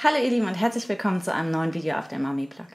Hallo ihr Lieben und herzlich willkommen zu einem neuen Video auf der Mami Plug.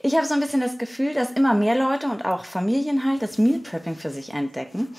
Ich habe so ein bisschen das Gefühl, dass immer mehr Leute und auch Familien halt das Meal Prepping für sich entdecken.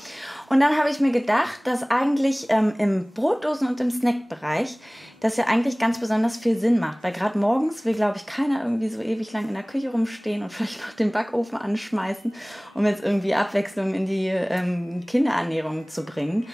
Und dann habe ich mir gedacht, dass eigentlich ähm, im Brotdosen- und im Snackbereich das ja eigentlich ganz besonders viel Sinn macht. Weil gerade morgens will, glaube ich, keiner irgendwie so ewig lang in der Küche rumstehen und vielleicht noch den Backofen anschmeißen, um jetzt irgendwie Abwechslung in die ähm, Kinderernährung zu bringen.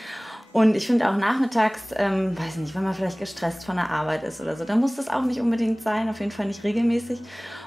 Und ich finde auch nachmittags, ähm, weiß nicht, wenn man vielleicht gestresst von der Arbeit ist oder so, dann muss das auch nicht unbedingt sein, auf jeden Fall nicht regelmäßig.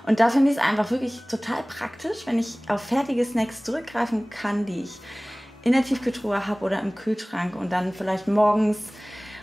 Und da finde ich es einfach wirklich total praktisch, wenn ich auf fertige Snacks zurückgreifen kann, die ich in der Tiefkühltruhe habe oder im Kühlschrank und dann vielleicht morgens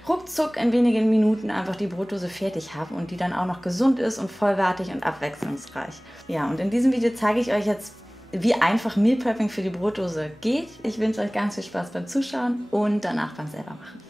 ruckzuck in wenigen Minuten einfach die Brotdose fertig habe und die dann auch noch gesund ist und vollwertig und abwechslungsreich. Ja, und in diesem Video zeige ich euch jetzt, wie einfach Meal Prepping für die Brotdose geht. Ich wünsche euch ganz viel Spaß beim Zuschauen und danach beim selber machen.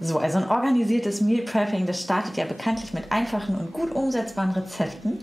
So, also ein organisiertes Meal Prepping, das startet ja bekanntlich mit einfachen und gut umsetzbaren Rezepten.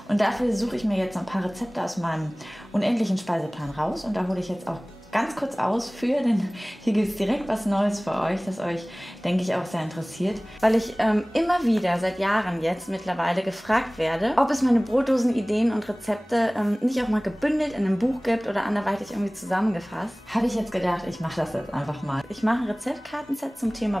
Und dafür suche ich mir jetzt ein paar Rezepte aus meinem unendlichen Speiseplan raus und da hole ich jetzt auch ganz kurz ausführe, denn hier gibt es direkt was Neues für euch, das euch, denke ich, auch sehr interessiert. Weil ich ähm, immer wieder seit Jahren jetzt mittlerweile gefragt werde, ob es meine Brotdosen, Ideen und Rezepte ähm, nicht auch mal gebündelt in einem Buch gibt oder anderweitig irgendwie zusammengefasst. Habe ich jetzt gedacht, ich mache das jetzt einfach mal. Ich mache ein Rezeptkartenset zum Thema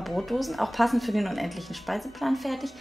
Brotdosen, auch passend für den unendlichen Speiseplan fertig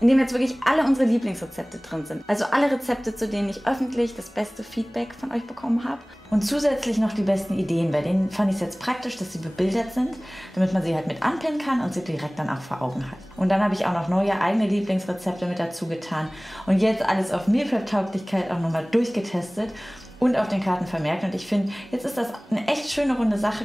in dem jetzt wirklich alle unsere Lieblingsrezepte drin sind. Also alle Rezepte, zu denen ich öffentlich das beste Feedback von euch bekommen habe. Und zusätzlich noch die besten Ideen. Bei denen fand ich es jetzt praktisch, dass sie bebildert sind, damit man sie halt mit anpinnen kann und sie direkt dann auch vor Augen hat. Und dann habe ich auch noch neue eigene Lieblingsrezepte mit dazu getan. Und jetzt alles auf Meal Prep Tauglichkeit auch nochmal durchgetestet und auf den Karten vermerkt. Und ich finde, jetzt ist das eine echt schöne runde Sache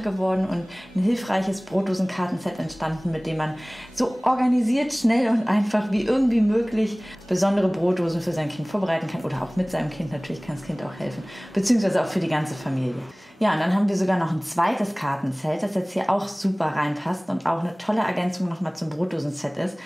geworden und ein hilfreiches Brotdosen-Kartenset entstanden, mit dem man so organisiert, schnell und einfach wie irgendwie möglich besondere Brotdosen für sein Kind vorbereiten kann oder auch mit seinem Kind. Natürlich kann das Kind auch helfen, beziehungsweise auch für die ganze Familie. Ja, und dann haben wir sogar noch ein zweites Kartenset, das jetzt hier auch super reinpasst und auch eine tolle Ergänzung nochmal zum Brotdosenset ist.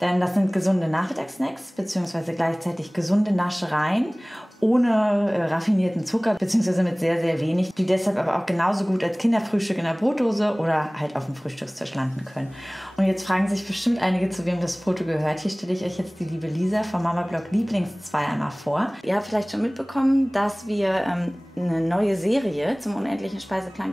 Denn das sind gesunde Nachmittagssnacks beziehungsweise gleichzeitig gesunde Naschereien ohne äh, raffinierten Zucker beziehungsweise mit sehr, sehr wenig, die deshalb aber auch genauso gut als Kinderfrühstück in der Brotdose oder halt auf dem Frühstückstisch landen können. Und jetzt fragen sich bestimmt einige, zu wem das Foto gehört. Hier stelle ich euch jetzt die liebe Lisa vom Mama Blog Lieblingszweier vor. Ihr habt vielleicht schon mitbekommen, dass wir ähm, eine neue Serie zum unendlichen Speiseplan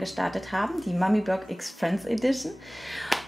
gestartet haben, die Mami Blog X Friends Edition.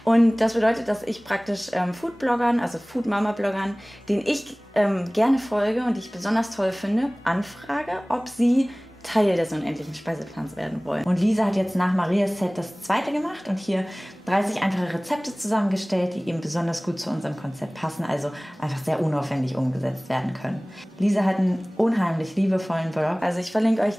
Und das bedeutet, dass ich praktisch ähm, Food-Bloggern, also Food-Mama-Bloggern, denen ich ähm, gerne folge und die ich besonders toll finde, anfrage, ob sie Teil des unendlichen Speiseplans werden wollen. Und Lisa hat jetzt nach Marias Set das zweite gemacht und hier 30 einfache Rezepte zusammengestellt, die eben besonders gut zu unserem Konzept passen, also einfach sehr unaufwendig umgesetzt werden können. Lisa hat einen unheimlich liebevollen Blog. Also ich verlinke euch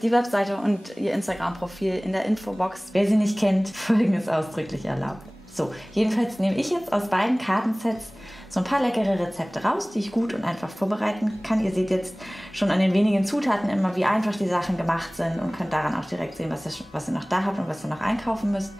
die Webseite und ihr Instagram-Profil in der Infobox. Wer sie nicht kennt, folgen ist ausdrücklich erlaubt. So, jedenfalls nehme ich jetzt aus beiden Kartensets so ein paar leckere Rezepte raus, die ich gut und einfach vorbereiten kann. Ihr seht jetzt schon an den wenigen Zutaten immer, wie einfach die Sachen gemacht sind und könnt daran auch direkt sehen, was ihr, was ihr noch da habt und was ihr noch einkaufen müsst.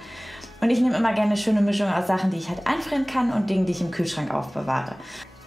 Und ich nehme immer gerne schöne Mischung aus Sachen, die ich halt einfrieren kann und Dingen, die ich im Kühlschrank aufbewahre.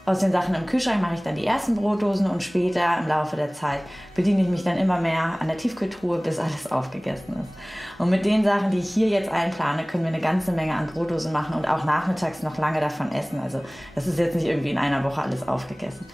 Aus den Sachen im Kühlschrank mache ich dann die ersten Brotdosen und später im Laufe der Zeit bediene ich mich dann immer mehr an der Tiefkühltruhe, bis alles aufgegessen ist. Und mit den Sachen, die ich hier jetzt einplane, können wir eine ganze Menge an Brotdosen machen und auch nachmittags noch lange davon essen. Also das ist jetzt nicht irgendwie in einer Woche alles aufgegessen.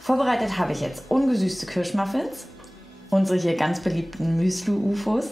Vorbereitet habe ich jetzt ungesüßte Kirschmuffins, unsere hier ganz beliebten Müsli-UFOs,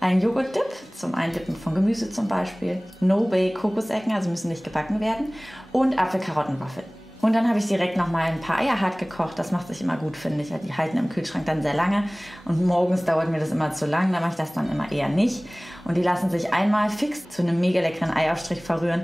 ein Joghurt-Dip zum Eindippen von Gemüse zum Beispiel, No-Bake-Kokosecken, also müssen nicht gebacken werden, und Apfelkarottenwaffeln. Und dann habe ich direkt noch mal ein paar Eier hart gekocht. Das macht sich immer gut, finde ich. Die halten im Kühlschrank dann sehr lange. Und morgens dauert mir das immer zu lang. Da mache ich das dann immer eher nicht. Und die lassen sich einmal fix zu einem mega leckeren Eiaufstrich verrühren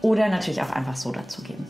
oder natürlich auch einfach so dazugeben.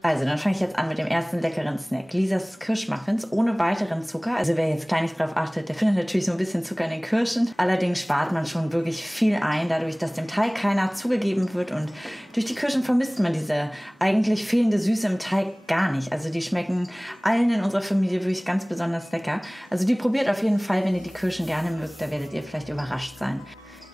Also, dann fange ich jetzt an mit dem ersten leckeren Snack. Lisas Kirschmuffins ohne weiteren Zucker. Also, wer jetzt gar nicht drauf achtet, der findet natürlich so ein bisschen Zucker in den Kirschen. Allerdings spart man schon wirklich viel ein, dadurch, dass dem Teig keiner zugegeben wird. Und durch die Kirschen vermisst man diese eigentlich fehlende Süße im Teig gar nicht. Also, die schmecken allen in unserer Familie wirklich ganz besonders lecker. Also, die probiert auf jeden Fall, wenn ihr die Kirschen gerne mögt. Da werdet ihr vielleicht überrascht sein.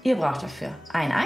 Ihr braucht dafür ein Ei,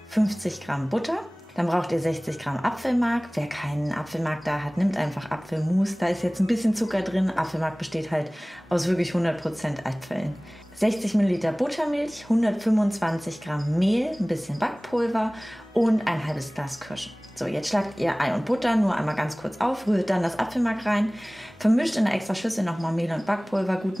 50 Gramm Butter, Dann braucht ihr 60 Gramm Apfelmark. Wer keinen Apfelmark da hat, nimmt einfach Apfelmus. Da ist jetzt ein bisschen Zucker drin. Apfelmark besteht halt aus wirklich 100% Äpfeln. 60 Milliliter Buttermilch, 125 Gramm Mehl, ein bisschen Backpulver und ein halbes Glas Kirschen. So, jetzt schlagt ihr Ei und Butter nur einmal ganz kurz auf, rührt dann das Apfelmark rein, vermischt in der extra Schüssel nochmal Mehl und Backpulver gut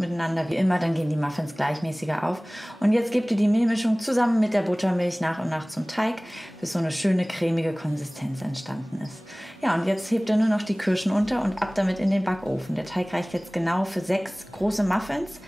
miteinander, wie immer, dann gehen die Muffins gleichmäßiger auf. Und jetzt gebt ihr die Mehlmischung zusammen mit der Buttermilch nach und nach zum Teig, bis so eine schöne cremige Konsistenz entstanden ist. Ja, und jetzt hebt ihr nur noch die Kirschen unter und ab damit in den Backofen. Der Teig reicht jetzt genau für sechs große Muffins.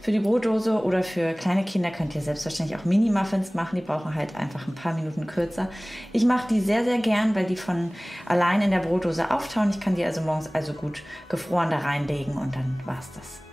Für die Brotdose oder für kleine Kinder könnt ihr selbstverständlich auch Mini-Muffins machen. Die brauchen halt einfach ein paar Minuten kürzer. Ich mache die sehr, sehr gern, weil die von allein in der Brotdose auftauen. Ich kann die also morgens also gut gefroren da reinlegen und dann war es das.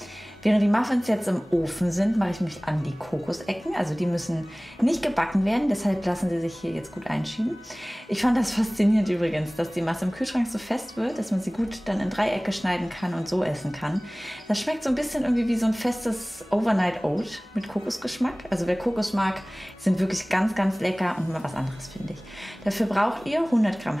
Während die Muffins jetzt im Ofen sind, mache ich mich an die Kokosecken. Also die müssen nicht gebacken werden, deshalb lassen sie sich hier jetzt gut einschieben. Ich fand das faszinierend übrigens, dass die Masse im Kühlschrank so fest wird, dass man sie gut dann in Dreiecke schneiden kann und so essen kann. Das schmeckt so ein bisschen irgendwie wie so ein festes Overnight Oat mit Kokosgeschmack. Also wer Kokos mag, sind wirklich ganz, ganz lecker und mal was anderes finde ich. Dafür braucht ihr 100 Gramm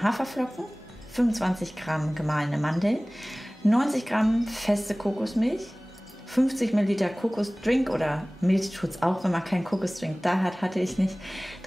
Haferflocken, 25 Gramm gemahlene Mandeln, 90 Gramm feste Kokosmilch, 50 Milliliter Kokosdrink oder Milch tut es auch, wenn man keinen Kokosdrink da hat, hatte ich nicht.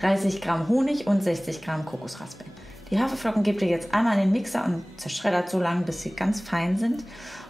30 Gramm Honig und 60 Gramm Kokosraspeln. Die Haferflocken gebt ihr jetzt einmal in den Mixer und zerschreddert so lange, bis sie ganz fein sind.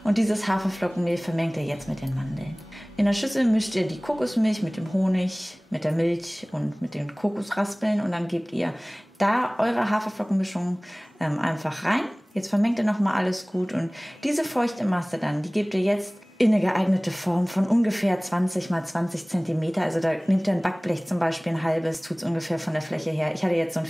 Und dieses Haferflockenmehl vermengt ihr jetzt mit den Mandeln. In der Schüssel mischt ihr die Kokosmilch mit dem Honig, mit der Milch und mit den Kokosraspeln und dann gebt ihr da eure Haferflockenmischung ähm, einfach rein. Jetzt vermengt ihr nochmal alles gut und diese feuchte Masse dann, die gebt ihr jetzt in eine geeignete Form von ungefähr 20 mal 20 Zentimeter. Also da nimmt ihr ein Backblech zum Beispiel ein halbes, tut es ungefähr von der Fläche her. Ich hatte jetzt so einen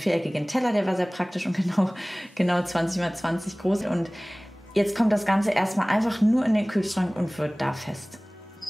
viereckigen Teller, der war sehr praktisch und genau, genau 20 mal 20 groß. Und jetzt kommt das Ganze erstmal einfach nur in den Kühlschrank und wird da fest.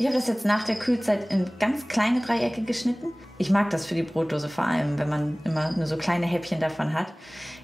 Ich habe das jetzt nach der Kühlzeit in ganz kleine Dreiecke geschnitten. Ich mag das für die Brotdose vor allem, wenn man immer nur so kleine Häppchen davon hat.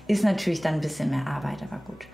Ist natürlich dann ein bisschen mehr Arbeit, aber gut.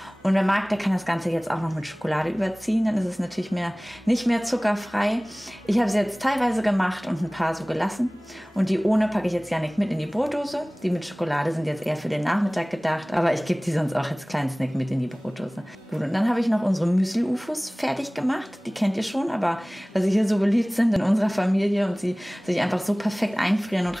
Und wer mag, der kann das Ganze jetzt auch noch mit Schokolade überziehen. Dann ist es natürlich mehr, nicht mehr zuckerfrei. Ich habe es jetzt teilweise gemacht und ein paar so gelassen. Und die ohne packe ich jetzt ja nicht mit in die Brotdose. Die mit Schokolade sind jetzt eher für den Nachmittag gedacht. Aber ich gebe die sonst auch als kleinen Snack mit in die Brotdose. Gut, und dann habe ich noch unsere Müsli-Ufos fertig gemacht. Die kennt ihr schon, aber weil sie hier so beliebt sind in unserer Familie und sie sich einfach so perfekt einfrieren und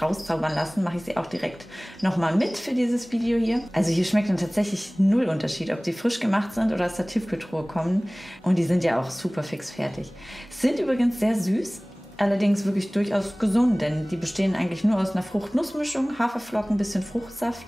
rauszaubern lassen, mache ich sie auch direkt nochmal mit für dieses Video hier. Also hier schmeckt dann tatsächlich null Unterschied, ob die frisch frisch gemacht sind oder aus der Tiefkühltruhe kommen. Und die sind ja auch super fix fertig. Sind übrigens sehr süß, allerdings wirklich durchaus gesund, denn die bestehen eigentlich nur aus einer Frucht-Nuss-Mischung, Haferflocken, bisschen Fruchtsaft.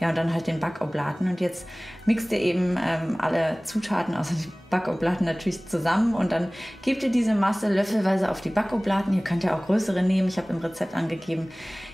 Ja, und dann halt den Backoblaten. Und jetzt mixt ihr eben ähm, alle Zutaten, außer die Backoblaten natürlich zusammen. Und dann gebt ihr diese Masse löffelweise auf die Backoblaten. Ihr könnt ja auch größere nehmen. Ich habe im Rezept angegeben,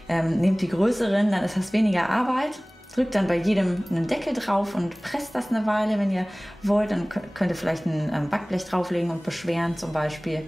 ähm, nehmt die größeren, dann ist das weniger Arbeit. Drückt dann bei jedem einen Deckel drauf und presst das eine Weile, wenn ihr wollt. Dann könnt ihr vielleicht ein ähm, Backblech drauflegen und beschweren zum Beispiel.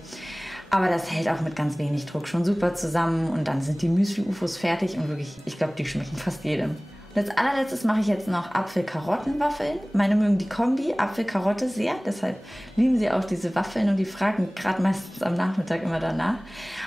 Aber das hält auch mit ganz wenig Druck schon super zusammen und dann sind die Müsli-Ufos fertig und wirklich, ich glaube, die schmecken fast jedem. Und als allerletztes mache ich jetzt noch Apfel-Karotten-Waffeln. Meine mögen die Kombi Apfel-Karotte sehr, deshalb lieben sie auch diese Waffeln und die fragen gerade meistens am Nachmittag immer danach.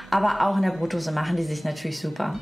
Aber auch in der Brotdose machen die sich natürlich super.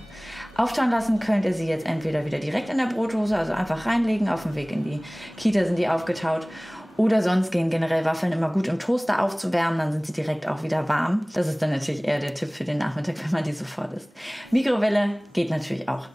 Auftauen lassen könnt ihr sie jetzt entweder wieder direkt in der Brotdose, also einfach reinlegen, auf dem Weg in die Kita sind die aufgetaut. Oder sonst gehen generell Waffeln immer gut im Toaster aufzuwärmen, dann sind sie direkt auch wieder warm. Das ist dann natürlich eher der Tipp für den Nachmittag, wenn man die sofort isst. Mikrowelle geht natürlich auch.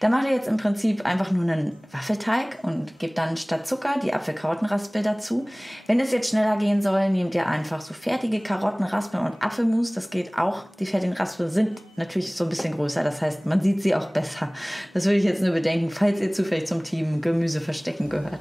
Da macht ihr jetzt im Prinzip einfach nur einen Waffelteig und gebt dann statt Zucker die Apfelkarottenraspel dazu. Wenn es jetzt schneller gehen soll, nehmt ihr einfach so fertige Karottenraspeln und Apfelmus. Das geht auch. Die fertigen Raspeln sind natürlich so ein bisschen größer, das heißt, man sieht sie auch besser. Das würde ich jetzt nur bedenken, falls ihr zufällig zum Team Gemüse verstecken gehört.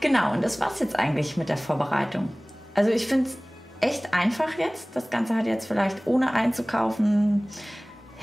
Genau, und das war es jetzt eigentlich mit der Vorbereitung. Also ich finde es echt einfach jetzt. Das Ganze hat jetzt vielleicht ohne einzukaufen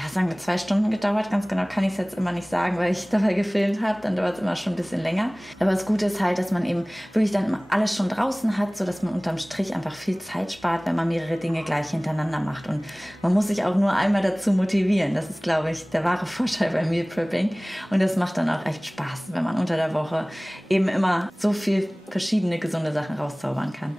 ja, sagen wir zwei Stunden gedauert. Ganz genau kann ich es jetzt immer nicht sagen, weil ich dabei gefilmt habe. Dann dauert es immer schon ein bisschen länger. Aber das Gute ist halt, dass man eben wirklich dann alles schon draußen hat, sodass man unterm Strich einfach viel Zeit spart, wenn man mehrere Dinge gleich hintereinander macht. Und man muss sich auch nur einmal dazu motivieren. Das ist, glaube ich, der wahre Vorteil beim Meal Prepping. Und das macht dann auch echt Spaß, wenn man unter der Woche eben immer so viel verschiedene gesunde Sachen rauszaubern kann.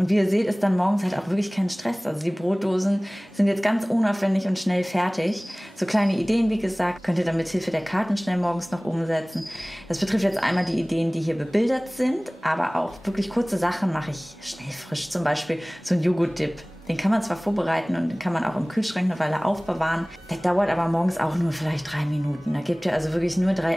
Und wie ihr seht, ist dann morgens halt auch wirklich kein Stress. Also die Brotdosen sind jetzt ganz unaufwendig und schnell fertig. So kleine Ideen, wie gesagt, könnt ihr dann mit Hilfe der Karten schnell morgens noch umsetzen. Das betrifft jetzt einmal die Ideen, die hier bebildert sind, aber auch wirklich kurze Sachen mache ich schnell frisch. Zum Beispiel so ein Joghurt-Dip den kann man zwar vorbereiten und den kann man auch im Kühlschrank eine Weile aufbewahren. Der dauert aber morgens auch nur vielleicht drei Minuten. Da gibt ihr also wirklich nur drei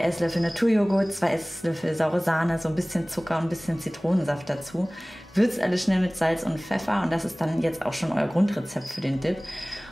Esslöffel Naturjoghurt, zwei Esslöffel saure Sahne, so ein bisschen Zucker und ein bisschen Zitronensaft dazu. Würzt alles schnell mit Salz und Pfeffer und das ist dann jetzt auch schon euer Grundrezept für den Dip.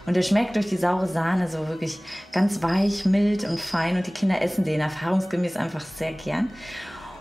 Und der schmeckt durch die saure Sahne so wirklich ganz weich, mild und fein und die Kinder essen den erfahrungsgemäß einfach sehr gern.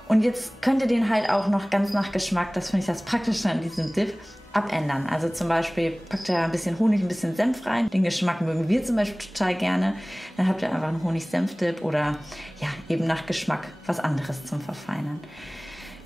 Und jetzt könnt ihr den halt auch noch ganz nach Geschmack, das finde ich das Praktische an diesem Dip, abändern. Also zum Beispiel packt ihr ein bisschen Honig, ein bisschen Senf rein. Den Geschmack mögen wir zum Beispiel total gerne. Dann habt ihr einfach einen Honig-Senf-Dip oder ja, eben nach Geschmack was anderes zum Verfeinern.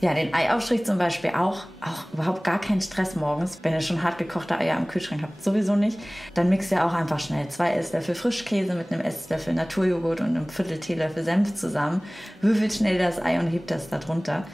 Ja, den Eiaufstrich zum Beispiel auch, auch überhaupt gar kein Stress morgens. Wenn ihr schon hart gekochte Eier im Kühlschrank habt, sowieso nicht. Dann mixt ihr auch einfach schnell zwei Esslöffel Frischkäse mit einem Esslöffel Naturjoghurt und einem Viertel Teelöffel Senf zusammen. Würfelt schnell das Ei und hebt das da drunter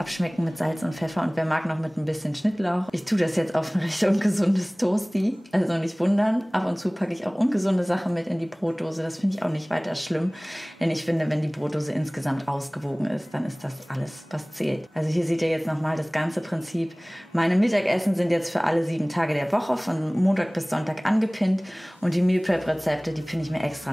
abschmecken mit Salz und Pfeffer und wer mag noch mit ein bisschen Schnittlauch. Ich tue das jetzt auf ein recht ungesundes Toasty, also nicht wundern. Ab und zu packe ich auch ungesunde Sachen mit in die Brotdose. Das finde ich auch nicht weiter schlimm, denn ich finde, wenn die Brotdose insgesamt ausgewogen ist, dann ist das alles, was zählt. Also hier seht ihr jetzt nochmal das ganze Prinzip. Meine Mittagessen sind jetzt für alle sieben Tage der Woche von Montag bis Sonntag angepinnt und die Meal Prep Rezepte, die pinne ich mir extra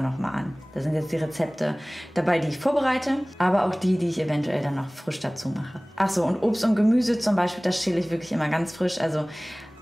nochmal an. Da sind jetzt die Rezepte dabei, die ich vorbereite, aber auch die, die ich eventuell dann noch frisch dazu mache. Ach so, und Obst und Gemüse zum Beispiel, das schäle ich wirklich immer ganz frisch. Also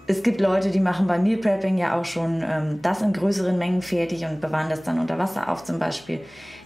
es gibt Leute, die machen beim Meal Prepping ja auch schon ähm, das in größeren Mengen fertig und bewahren das dann unter Wasser auf zum Beispiel.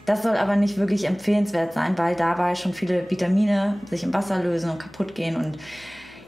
Das soll aber nicht wirklich empfehlenswert sein, weil dabei schon viele Vitamine sich im Wasser lösen und kaputt gehen und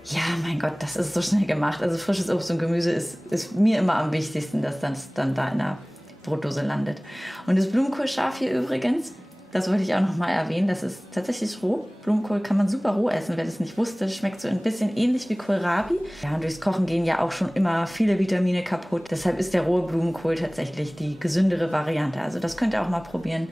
ja, mein Gott, das ist so schnell gemacht. Also frisches Obst und Gemüse ist, ist mir immer am wichtigsten, dass das dann da in der Brotdose landet. Und das Blumenkohlschaf hier übrigens, das wollte ich auch noch mal erwähnen. Das ist tatsächlich roh. Blumenkohl kann man super roh essen, wer das nicht wusste. Schmeckt so ein bisschen ähnlich wie Kohlrabi. Ja, und durchs Kochen gehen ja auch schon immer viele Vitamine kaputt. Deshalb ist der rohe Blumenkohl tatsächlich die gesündere Variante. Also das könnt ihr auch mal probieren,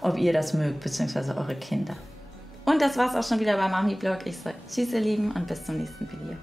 ob ihr das mögt, beziehungsweise eure Kinder. Und das war's auch schon wieder bei Mami Blog. Ich sage Tschüss, ihr Lieben, und bis zum nächsten Video.